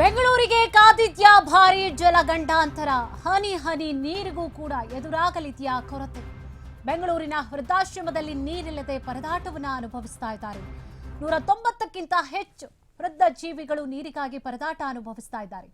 ಬೆಂಗಳೂರಿಗೆ ಕಾದಿದ್ಯಾ ಭಾರಿ ಜಲಗಂಡಾಂತರ ಹನಿ ಹನಿ ನೀರಿಗೂ ಕೂಡ ಎದುರಾಗಲಿದೆಯ ಕೊರತೆ? ಬೆಂಗಳೂರಿನ ವೃದ್ಧಾಶ್ರಮದಲ್ಲಿ ನೀರಿಲ್ಲದೆ ಪರದಾಟವನ್ನು ಅನುಭವಿಸ್ತಾ ಇದ್ದಾರೆ. ನೂರ ತೊಂಬತ್ತಕ್ಕಿಂತ ಹೆಚ್ಚು ವೃದ್ಧ ಜೀವಿಗಳು ನೀರಿಗಾಗಿ ಪರದಾಟ ಅನುಭವಿಸ್ತಾ ಇದ್ದಾರೆ.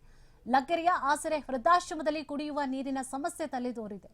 ಲಗ್ಗೆರೆಯ ಆಸರೆ ವೃದ್ಧಾಶ್ರಮದಲ್ಲಿ ಕುಡಿಯುವ ನೀರಿನ ಸಮಸ್ಯೆ ತಲೆದೋರಿದೆ.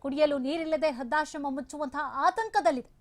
ಕುಡಿಯಲು ನೀರಿಲ್ಲದೆ ವೃದ್ಧಾಶ್ರಮ ಮುಚ್ಚುವಂತಹ ಆತಂಕದಲ್ಲಿದೆ.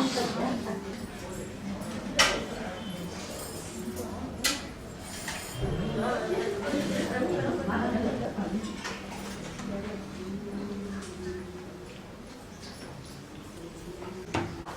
Thank you.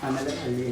ಆಮೇಲೆ ಅಲ್ಲಿ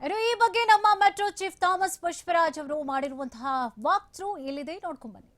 ಇನ್ನು ಈ ಬಗ್ಗೆ ನಮ್ಮ ಮೆಟ್ರೋ ಚೀಫ್ ಥಾಮಸ್ ಪುಷ್ಪರಾಜ್ ಅವರು ಮಾಡಿರುವಂತಹ ವಾಕ್ ಥ್ರೂ ಇಲ್ಲಿದೆ ನೋಡ್ಕೊಂಡ್ ಬನ್ನಿ.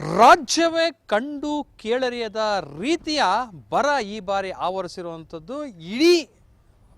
ರಾಜ್ಯವೇ ಕಂಡು ಕೇಳರಿಯದ ರೀತಿಯ ಬರ ಈ ಬಾರಿ ಆವರಿಸಿರುವಂಥದ್ದು ಇಡೀ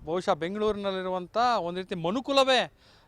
ಬಹುಶಃ ಬೆಂಗಳೂರಿನಲ್ಲಿರುವಂಥ ಒಂದು ರೀತಿ ಮನುಕುಲವೇ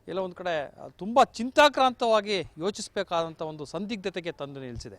ಎಲ್ಲ ಒಂದು ಕಡೆ ತುಂಬ ಚಿಂತಾಕ್ರಾಂತವಾಗಿ ಯೋಚಿಸಬೇಕಾದಂಥ ಒಂದು ಸಂದಿಗ್ಧತೆಗೆ ತಂದು ನಿಲ್ಲಿಸಿದೆ.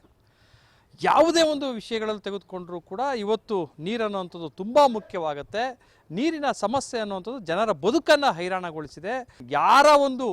ಯಾವುದೇ ಒಂದು ವಿಷಯಗಳಲ್ಲಿ ತೆಗೆದುಕೊಂಡರೂ ಕೂಡ ಇವತ್ತು ನೀರು ಅನ್ನುವಂಥದ್ದು ತುಂಬ ಮುಖ್ಯವಾಗುತ್ತೆ. ನೀರಿನ ಸಮಸ್ಯೆ ಅನ್ನುವಂಥದ್ದು ಜನರ ಬದುಕನ್ನು ಹೈರಾಣಗೊಳಿಸಿದೆ. ಯಾರ ಒಂದು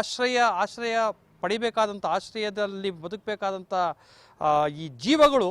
ಆಶ್ರಯ ಆಶ್ರಯ ಪಡಿಬೇಕಾದಂಥ, ಆಶ್ರಯದಲ್ಲಿ ಬದುಕಬೇಕಾದಂಥ ಈ ಜೀವಗಳು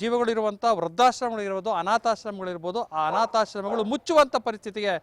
ಜೀವಗಳಿರುವಂಥ ವೃದ್ಧಾಶ್ರಮಗಳಿರ್ಬೋದು, ಅನಾಥಾಶ್ರಮಗಳಿರ್ಬೋದು, ಆ ಅನಾಥಾಶ್ರಮಗಳು ಮುಚ್ಚುವಂಥ ಪರಿಸ್ಥಿತಿಗೆ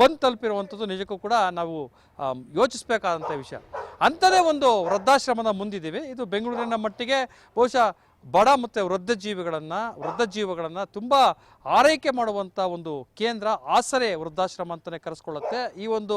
ಬಂದು ತಲುಪಿರುವಂಥದ್ದು ನಿಜಕ್ಕೂ ಕೂಡ ನಾವು ಯೋಚಿಸಬೇಕಾದಂಥ ವಿಷಯ. ಅಂಥದೇ ಒಂದು ವೃದ್ಧಾಶ್ರಮದ ಮುಂದಿದ್ದೀವಿ. ಇದು ಬೆಂಗಳೂರಿನ ಮಟ್ಟಿಗೆ ಬಹುಶಃ ಬಡ ಮತ್ತು ವೃದ್ಧ ಜೀವಿಗಳನ್ನು, ವೃದ್ಧ ಜೀವಗಳನ್ನು ತುಂಬ ಆರೈಕೆ ಮಾಡುವಂಥ ಒಂದು ಕೇಂದ್ರ ಆಸರೆ ವೃದ್ಧಾಶ್ರಮ ಅಂತಲೇ ಕರೆಸ್ಕೊಳ್ಳುತ್ತೆ. ಈ ಒಂದು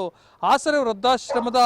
ಆಸರೆ ವೃದ್ಧಾಶ್ರಮದ,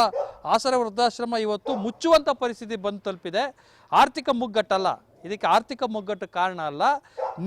ಆಸರೆ ವೃದ್ಧಾಶ್ರಮ ಇವತ್ತು ಮುಚ್ಚುವಂಥ ಪರಿಸ್ಥಿತಿ ಬಂದು ತಲುಪಿದೆ. ಆರ್ಥಿಕ ಮುಗ್ಗಟ್ಟಲ್ಲ. ಇದಕ್ಕೆ ಆರ್ಥಿಕ ಮುಗ್ಗಟ್ಟು ಕಾರಣ ಅಲ್ಲ.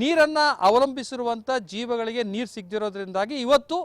ನೀರನ್ನು ಅವಲಂಬಿಸಿರುವಂಥ ಜೀವಗಳಿಗೆ ನೀರು ಸಿಗದಿರೋದ್ರಿಂದಾಗಿ ಇವತ್ತು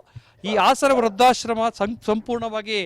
ಈ ಆಸರ ವೃದ್ಧಾಶ್ರಮ ಸಂಪೂರ್ಣವಾಗಿ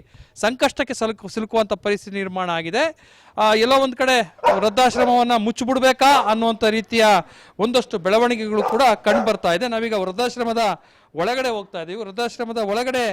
ಸಂಕಷ್ಟಕ್ಕೆ ಸಲುಕು ಸಿಲುಕುವಂಥ ಪರಿಸ್ಥಿತಿ ನಿರ್ಮಾಣ ಆಗಿದೆ. ಎಲ್ಲೋ ಒಂದು ಕಡೆ ವೃದ್ಧಾಶ್ರಮವನ್ನು ಮುಚ್ಚಿಬಿಡ್ಬೇಕಾ ಅನ್ನುವಂಥ ರೀತಿಯ ಒಂದಷ್ಟು ಬೆಳವಣಿಗೆಗಳು ಕೂಡ ಕಂಡು ಬರ್ತಾ ಇದೆ. ನಾವೀಗ ವೃದ್ಧಾಶ್ರಮದ ಒಳಗಡೆ ಹೋಗ್ತಾ ಇದ್ದೀವಿ ವೃದ್ಧಾಶ್ರಮದ ಒಳಗಡೆ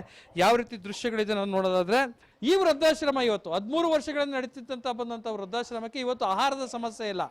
ಯಾವ ರೀತಿ ದೃಶ್ಯಗಳಿದೆ ನಾವು ನೋಡೋದಾದರೆ, ಈ ವೃದ್ಧಾಶ್ರಮ ಇವತ್ತು ಹದಿಮೂರು ವರ್ಷಗಳಿಂದ ನಡೀತಿದ್ದಂಥ ಬಂದಂಥ ವೃದ್ಧಾಶ್ರಮಕ್ಕೆ ಇವತ್ತು ಆಹಾರದ ಸಮಸ್ಯೆ ಇಲ್ಲ.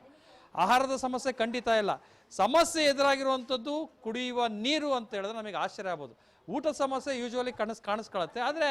ಆಹಾರದ ಸಮಸ್ಯೆ ಖಂಡಿತ ಇಲ್ಲ. ಸಮಸ್ಯೆ ಎದುರಾಗಿರುವಂಥದ್ದು ಕುಡಿಯುವ ನೀರು ಅಂತ ಹೇಳಿದ್ರೆ ನಮಗೆ ಆಶ್ಚರ್ಯ ಆಗ್ಬೋದು. ಊಟದ ಸಮಸ್ಯೆ ಯೂಶ್ವಲಿ ಕಾಣಿಸ್ ಕಾಣಿಸ್ಕೊಳತ್ತೆ. ಆದರೆ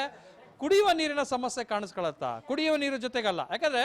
ಕುಡಿಯುವ ನೀರಿನ ಸಮಸ್ಯೆ ಕಾಣಿಸ್ಕೊಳತ್ತಾ ಕುಡಿಯುವ ನೀರು ಜೊತೆಗಲ್ಲ. ಯಾಕಂದ್ರೆ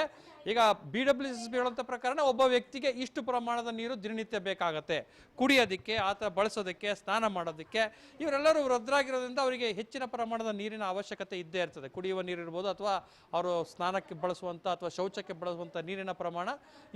ಈಗ ಬಿ ಡಬ್ಲ್ಯೂ ಎಸ್ ಬಿ ಹೇಳುವಂಥ ಪ್ರಕಾರ ಒಬ್ಬ ವ್ಯಕ್ತಿಗೆ ಇಷ್ಟು ಪ್ರಮಾಣದ ನೀರು ದಿನನಿತ್ಯ ಬೇಕಾಗತ್ತೆ. ಕುಡಿಯೋದಕ್ಕೆ, ಆತ ಬಳಸೋದಕ್ಕೆ, ಸ್ನಾನ ಮಾಡೋದಕ್ಕೆ, ಇವರೆಲ್ಲರೂ ವೃದ್ಧರಾಗಿರೋದ್ರಿಂದ ಅವರಿಗೆ ಹೆಚ್ಚಿನ ಪ್ರಮಾಣದ ನೀರಿನ ಅವಶ್ಯಕತೆ ಇದ್ದೇ ಇರ್ತದೆ. ಕುಡಿಯುವ ನೀರು ಇರ್ಬೋದು ಅಥವಾ ಅವರು ಸ್ನಾನಕ್ಕೆ ಬಳಸುವಂಥ ಅಥವಾ ಶೌಚಕ್ಕೆ ಬಳಸುವಂಥ ನೀರಿನ ಪ್ರಮಾಣ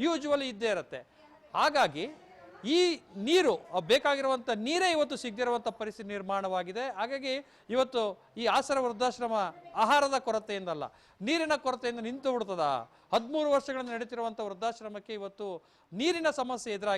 ಯೂಜುವಲಿ ಇದ್ದೇ ಇರುತ್ತೆ. ಹಾಗಾಗಿ ಈ ನೀರು ಬೇಕಾಗಿರುವಂಥ ನೀರೇ ಇವತ್ತು ಸಿಗದಿರುವಂಥ ಪರಿಸ್ಥಿತಿ ನಿರ್ಮಾಣವಾಗಿದೆ. ಹಾಗಾಗಿ ಇವತ್ತು ಈ ಆಸರ ವೃದ್ಧಾಶ್ರಮ ಆಹಾರದ ಕೊರತೆಯಿಂದಲ್ಲ, ನೀರಿನ ಕೊರತೆಯಿಂದ ನಿಂತು ಬಿಡ್ತದ. ಹದಿಮೂರು ವರ್ಷಗಳಿಂದ ನಡೀತಿರುವಂಥ ವೃದ್ಧಾಶ್ರಮಕ್ಕೆ ಇವತ್ತು ನೀರಿನ ಸಮಸ್ಯೆ ಎದುರಾಗಿದೆ.